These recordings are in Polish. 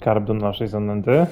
Karp do naszej zanęty.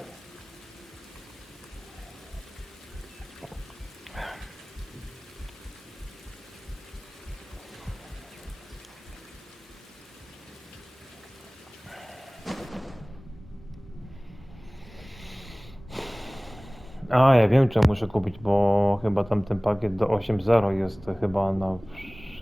A, ja wiem, czy muszę kupić, bo chyba tam ten pakiet do 8.0 jest chyba na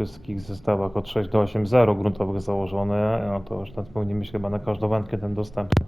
wszystkich zestawach od 6 do 8.0 gruntowych założony, a to już powinien mieć chyba na każdą wędkę ten dostępny.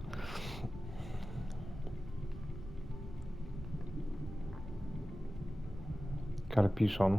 Karpiszon.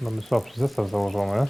Mamy słabszy zestaw założony.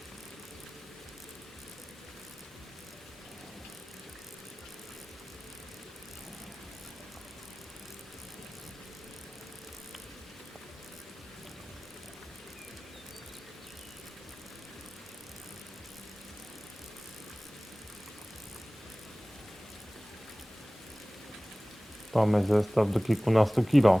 Mamy zestaw do kilkunastu kilo.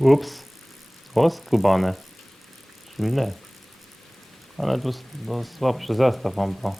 Ups. O, skubane. Silne. Ale tu słabszy zestaw mam to.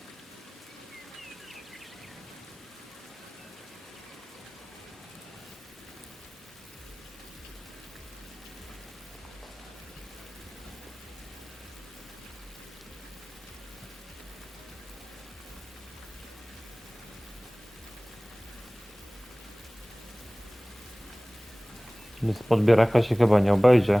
Bez podbieraka się chyba nie obejdzie.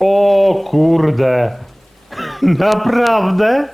O kurde! Naprawdę?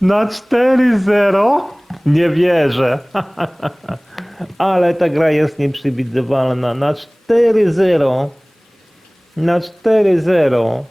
Na 4-0? Nie wierzę. Ale ta gra jest nieprzewidywalna. Na 4-0. Na 4-0.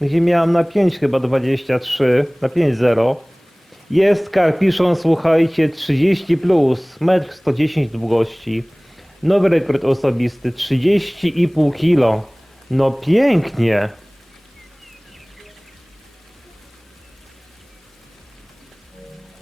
Gdzie miałam na 5 chyba 23. Na 5-0. Jest karpiszon, słuchajcie, 30 plus, 1,110 m długości. Nowy rekord osobisty, 30,5 kg. No pięknie.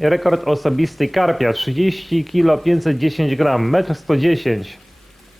Rekord osobisty karpia 30 kg 510 gram, 1,110 m.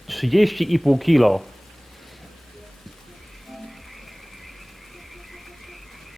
30,5 kg.